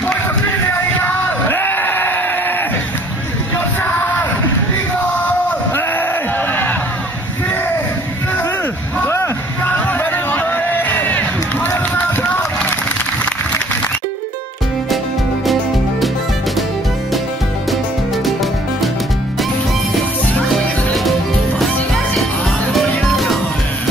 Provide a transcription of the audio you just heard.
Black like a